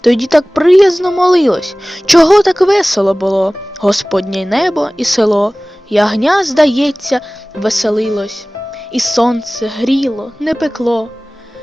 тоді так приязно молилось, чого так весело було, Господнє небо і село, ягня, здається, веселилось, і сонце гріло, не пекло.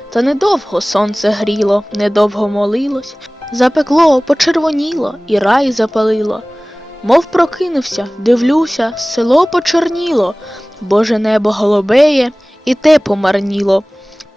Та недовго сонце гріло, недовго молилось, запекло, почервоніло і рай запалило. Мов прокинувся, дивлюся, село почорніло, Боже небо голубеє, і те помарніло.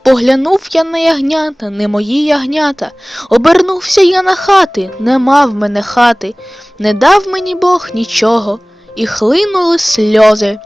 Поглянув я на ягнята, не мої ягнята, обернувся я на хати, не мав мене хати, не дав мені Бог нічого, і хлинули сльози,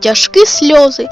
тяжкі сльози,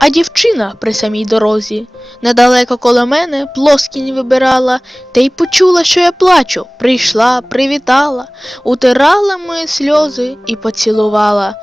а дівчина при самій дорозі, недалеко коло мене плоскінь вибирала, та й почула, що я плачу, прийшла, привітала, утирала мої сльози і поцілувала,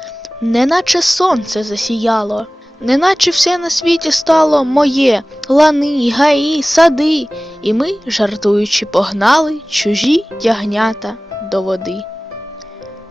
неначе сонце засіяло Неначе все на світі стало моє, лани, гаї, сади, і ми, жартуючи, погнали чужі ягнята до воды.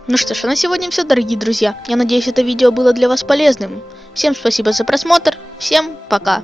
Ну что ж, а на сегодня все, дорогие друзья. Я надеюсь, это видео было для вас полезным. Всем спасибо за просмотр, всем пока.